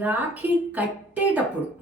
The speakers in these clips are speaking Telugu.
రాఖీ కట్టేటప్పుడు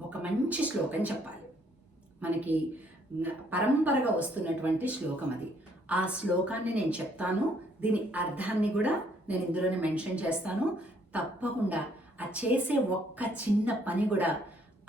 ఒక మంచి శ్లోకం చెప్పాలి. మనకి పరంపరగా వస్తున్నటువంటి శ్లోకం అది. ఆ శ్లోకాన్ని నేను చెప్తాను. దీని అర్థాన్ని కూడా నేను ఇందులోనే మెన్షన్ చేస్తాను. తప్పకుండా ఆ చేసే ఒక్క చిన్న పని కూడా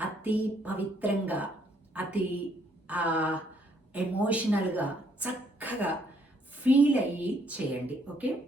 అతి పవిత్రంగా అతి ఎమోషనల్గా చక్కగా ఫీల్ అయ్యి చేయండి. ఓకే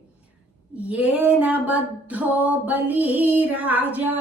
ఏన బద్ధో బలి రాజా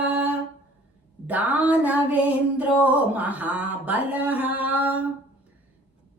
దానవేంద్రో మహాబల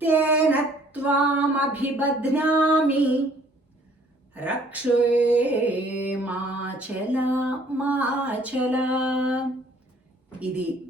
తేన త్వామభిబధ్నామి రక్షే మాచల మాచల ఇది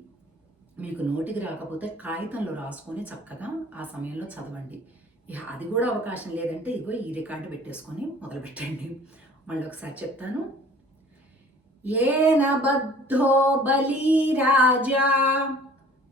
మీకు నోటికి రాకపోతే కాగితంలో రాసుకొని చక్కగా ఆ సమయంలో చదవండి. అది కూడా అవకాశం లేదంటే ఇగో ఈ రికార్డు పెట్టేసుకొని మొదలు పెట్టండి మళ్ళీ ఒకసారి చెప్తాను. ఏన బద్ధో బలి రాజా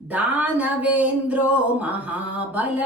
దానవేంద్రో మహాబల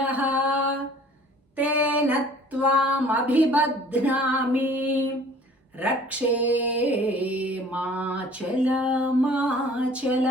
తేన త్వామభిబధ్నామి రక్షే మాచల మాచల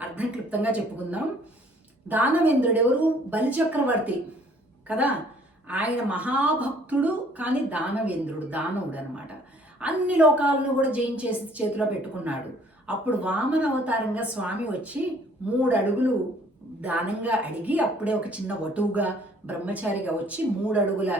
అర్థం క్లుప్తంగా చెప్పుకుందాం. దానవేంద్రుడు ఎవరు బలిచక్రవర్తి కదా. ఆయన మహాభక్తుడు కానీ దానవేంద్రుడు దానవుడు అనమాట అన్ని లోకాలను కూడా జయించేసి చేతిలో పెట్టుకున్నాడు. అప్పుడు వామన అవతారంగా స్వామి వచ్చి మూడు అడుగులు దానంగా అడిగి అప్పుడే ఒక చిన్న వటువుగా బ్రహ్మచారిగా వచ్చి మూడు అడుగుల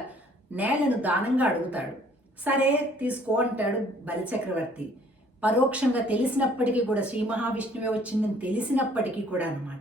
నేలను దానంగా అడుగుతాడు. సరే తీసుకో అంటాడు బలిచక్రవర్తి పరోక్షంగా తెలిసినప్పటికీ కూడా శ్రీ మహావిష్ణువే వచ్చిందని తెలిసినప్పటికీ కూడా అనమాట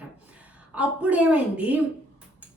అప్పుడేమైంది?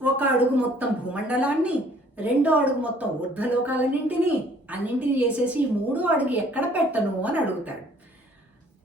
ఒక అడుగు మొత్తం భూమండలాన్ని రెండో అడుగు మొత్తం ఊర్ధ్వలోకాలన్నింటినీ అన్నింటినీ చేసేసి మూడో అడుగు ఎక్కడ పెట్టను అని అడుగుతాడు.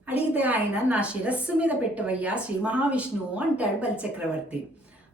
అడిగితే ఆయన నా శిరస్సు మీద పెట్టవయ్యా శ్రీ మహావిష్ణువు అంటాడు బలిచక్రవర్తి.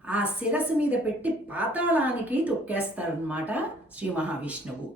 ఆ శిరస్సు మీద పెట్టి పాతాళానికి తొక్కేస్తాడనమాట శ్రీ మహావిష్ణువు.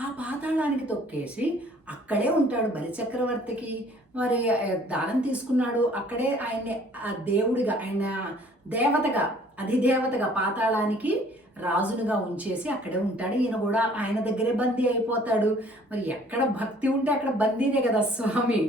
ఆ పాతాళానికి తొక్కేసి అక్కడే ఉంటాడు బలిచక్రవర్తికి. మరి దానం తీసుకున్నాడు. అక్కడే ఆయన్ని ఆ దేవుడిగా ఆయన దేవతగా అధిదేవతగా పాతాళానికి రాజునుగా ఉంచేసి అక్కడే ఉంటాడు. ఈయన కూడా ఆయన దగ్గరే బందీ అయిపోతాడు. మరి ఎక్కడ భక్తి ఉంటే అక్కడ బందీనే కదా స్వామి.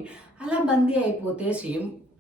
అలా బందీ అయిపోతే శ్రీ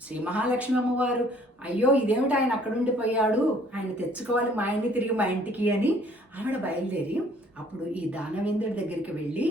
శ్రీ మహాలక్ష్మి అమ్మవారు అయ్యో ఇదేమిటి ఆయన అక్కడుండిపోయాడు ఆయన తెచ్చుకోవాలి మా ఇంటి తిరిగి మా ఇంటికి అని ఆవిడ బయలుదేరి అప్పుడు ఈ దానవేంద్రుడి దగ్గరికి వెళ్ళి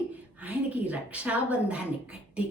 ఆయనకి ఈ రక్షాబంధాన్ని కట్టి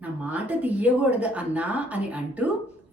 నా మాట తీయకూడదు అన్నా అని అంటూ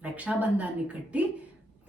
రక్షాబంధాన్ని కట్టి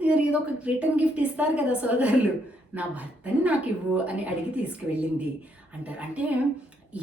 ఇదొక ఒక రిటర్న్ గిఫ్ట్ ఇస్తారు కదా సోదరులు. నా భర్తని నాకు ఇవ్వు అని అడిగి తీసుకువెళ్ళింది. అంటారు అంటే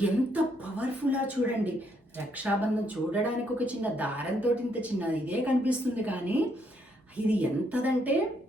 ఎంత పవర్ఫుల్లా చూడండి. రక్షాబంధం చూడడానికి ఒక చిన్న దారంతో ఇంత చిన్న ఇదే కనిపిస్తుంది కానీ ఇది ఎంతదంటే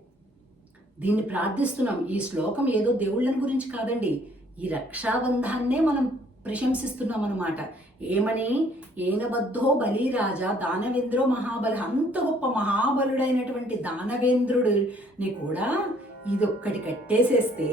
దీన్ని ప్రార్థిస్తున్నాం. ఈ శ్లోకం ఏదో దేవుళ్ళని గురించి కాదండి. ఈ రక్షాబంధాన్నే మనం ప్రశంసిస్తున్నాం అనమాట ఏమని? ఏనబద్ధో బలిరాజా దానవేంద్రో మహాబలి అంత గొప్ప మహాబలుడైనటువంటి దానవేంద్రుడిని కూడా ఇదొక్కటి కట్టేసేస్తే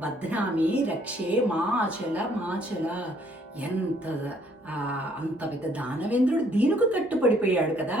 భద్రామి రక్షే మాచల మాచల. ఎంత అంత పెద్ద దానవేంద్రుడు దీనికి కట్టుపడిపోయాడు కదా.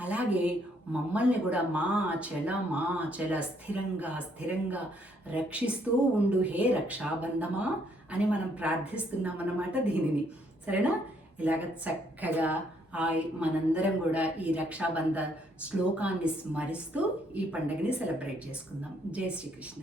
అలాగే మమ్మల్ని కూడా మాచల మాచల స్థిరంగా స్థిరంగా రక్షిస్తూ ఉండు హే రక్షాబంధమా అని మనం ప్రార్థిస్తున్నామన్నమాట దీనిని. సరేనా? ఇలాగ చక్కగా హాయ్. మనందరం కూడా ఈ రక్షాబంధ శ్లోకాన్ని స్మరిస్తూ ఈ పండుగని సెలబ్రేట్ చేసుకుందాం. జై శ్రీకృష్ణ.